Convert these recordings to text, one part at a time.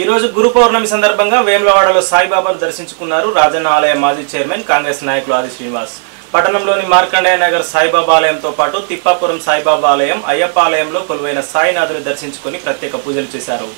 ఈరోజు గురు పౌర్ణమి సందర్భంగా వేములవాడలో సాయిబాబాను దర్శించుకున్నారు రాజన్న ఆలయ మాజీ చైర్మన్ కాంగ్రెస్ నాయకులు ఆది శ్రీనివాస్. పట్టణంలోని మార్కండేయ నగర్ సాయిబాబా ఆలయంతో పాటు తిప్పాపురం సాయిబాబా ఆలయం అయ్యప్ప ఆలయంలో కొలువైన సాయినాథుని దర్శించుకుని ప్రత్యేక పూజలు చేశారు.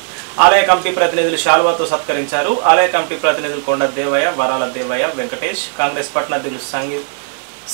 ఆలయ కమిటీ ప్రతినిధులు శాల్వాతో సత్కరించారు. ఆలయ కమిటీ ప్రతినిధులు కొండ దేవయ్య వరాల దేవయ్య వెంకటేష్ కాంగ్రెస్ పట్టణాధ్యక్షులు సంగీత్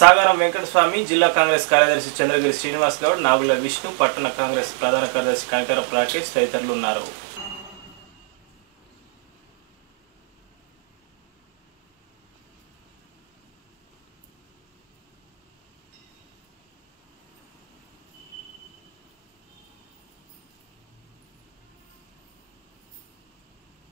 సాగరం వెంకటస్వామి జిల్లా కాంగ్రెస్ కార్యదర్శి చంద్రగిరి శ్రీనివాస్ గౌడ్ నాగుల విష్ణు పట్టణ కాంగ్రెస్ ప్రధాన కార్యదర్శి కనకర రాకేష్ తదితరులు ఉన్నారు.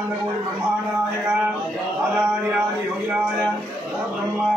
ब्रह्माणाय आदार्यादि योगिराय ब्रह्मा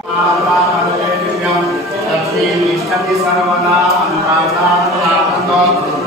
लक्ष्मीष्ठति सर्वदा अन्तादातो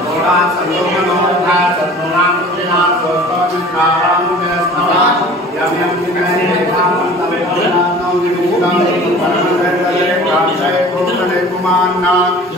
घोड़ा संयोगनो था सत्पुराण कृणा सोतो विकारां विस्तवा यम यम विकरे धामं तवे भवनां विमुक्तं परमं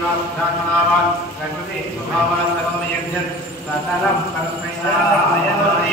प्रेमात्मात्मनावान् प्रकृति स्वभावान् सर्वं यज्ञन् सकलं परस्मैनारायणाय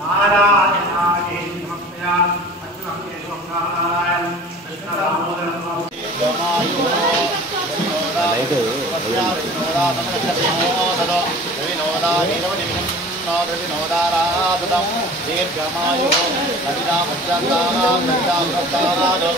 नारायणाय नमस्या अस्तुलं केशवं नारायण कृष्णदामोदरं ोदारादं दीर्घमायो नदिनामच्चान्तानां नदिनामृतानां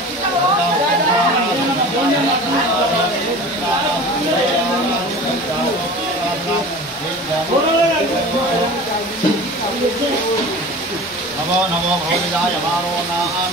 नमो भवविदाय मानो नाम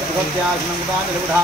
भगवत्याश्नमुदानिर्बुधा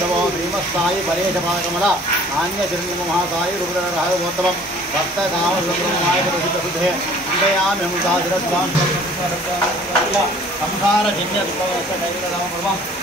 नमो भीमस्सायि परेशपाकमला नान्यचिरण्यमहासायि रुद्रराघवोत्तमं भक्तकामसुब्रह्मणाय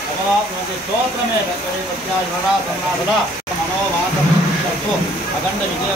कमलात्मति स्तोत्रमे तत्त्वै प्रत्यायुरा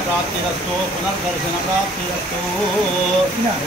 प्राप्तिरस्तु पुनर्दर्शन प्राप्तिरस्तु।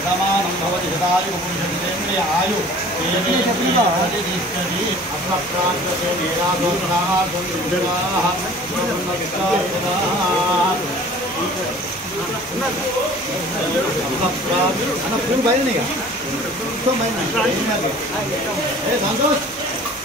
समानं भवति सदायु आयु। तेनेन्द्रियादिष्टि अप्रप्राप्यते लीलादोषणाः सन्निधाः